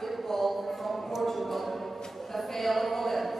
With ball from Portugal. Rafael Valente.